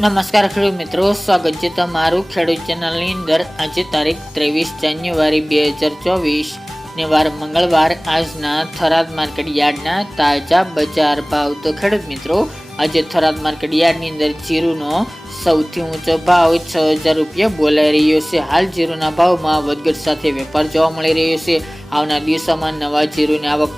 નમસ્કાર ખેડૂત મિત્રો, સ્વાગત છે તમારું ખેડૂત ચેનલની અંદર. આજે તારીખ ત્રેવીસ જાન્યુઆરી બે હજાર ચોવીસ ને વાર મંગળવાર. આજના થરાદ માર્કેટ યાર્ડના તાજા બજાર ભાવ. તો ખેડૂત મિત્રો, આજે થરાદ માર્કેટ યાર્ડની અંદર જીરુનો સૌથી ઊંચો ભાવ છ હજાર રૂપિયા બોલાઈ રહ્યો છે. હાલ જીરુના ભાવમાં વધઘટ સાથે વેપાર જોવા મળી રહ્યો છે. આવનાર દિવસોમાં નવા જીરુની આવક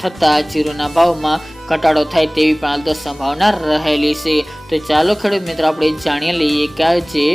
થતાં જીરુના ભાવમાં ઘટાડો થાય તેવી પણ હાલ સંભાવના રહેલી છે. તો ચાલો ખેડૂત મિત્રો, આપણે જાણી લઈએ કે આજે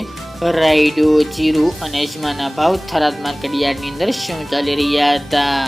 રાયડો, જીરું અને અજમાના ભાવ થરાદ માર્કેટ યાર્ડની અંદર શું ચાલી રહ્યા હતા?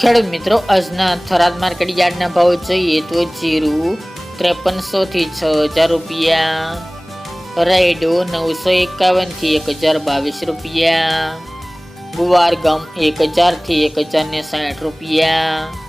ખેડૂત મિત્રો આજના થરાદ માર્કેટ યાર્ડના ભાવ જોઈએ તો જીરું ત્રેપનસો થી છ હજાર રૂપિયા, રાયડો નવસો એકાવનથી એક હજાર બાવીસ રૂપિયા, ગુવાર ગમ એક હજારથી એક હજાર ને સાઠ રૂપિયા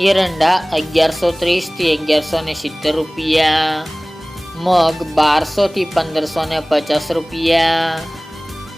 એરંડા અગિયારસો ત્રીસથી અગિયારસો ને સિત્તેર રૂપિયા. મગ બારસોથી પંદરસો ને પચાસ રૂપિયા.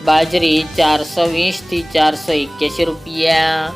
બાજરી ચારસો વીસથી ચારસો એક્યાસી રૂપિયા.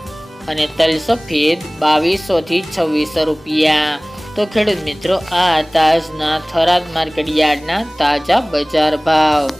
અને તલ સફેદ બાવીસોથી છવ્વીસો રૂપિયા. તો ખેડૂત મિત્રો, આ તાજના થરાદ માર્કેટ યાર્ડના તાજા બજાર ભાવ.